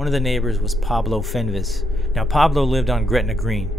One of the neighbors was Pablo Fenves. Now, Pablo lived on Gretna Green.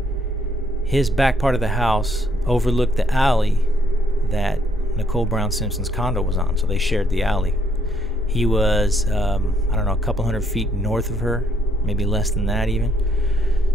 His back part of the house overlooked the alley that Nicole Brown Simpson's condo was on, so they shared the alley. He was, um, I don't know, a couple hundred feet north of her, maybe less than that even.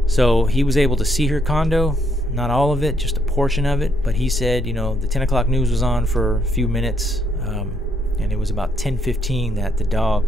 So he was able to see her condo, not all of it, just a portion of it. But he said, you know, the 10 o'clock news was on for a few minutes, um, and it was about 10:15 that the dog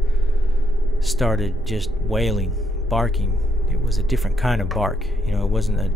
started just wailing, barking. It was a different kind of bark. You know, it wasn't a,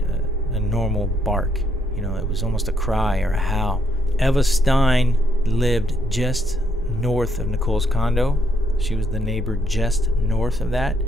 a, a normal bark. You know, it was almost a cry or a howl. Eva Stein lived just north of Nicole's condo. She was the neighbor just north of that.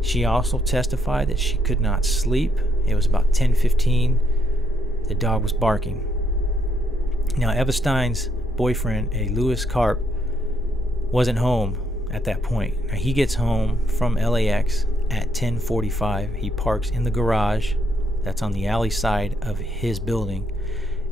She also testified that she could not sleep. It was about 10:15. The dog was barking. Now, Eva Stein's boyfriend, a Louis Karpf, wasn't home at that point. Now, he gets home from LAX at 10:45. He parks in the garage that's on the alley side of his building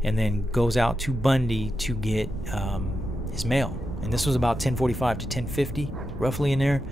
and then goes out to Bundy to get um, his mail. And this was about 10:45 to 10:50, roughly in there.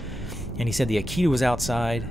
And he said the Akita was outside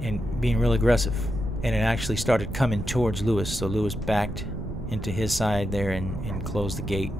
and being real aggressive, and it actually started coming towards Louis. So Louis backed into his side there and, and closed the gate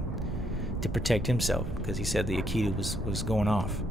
to protect himself because he said the Akita was was going off.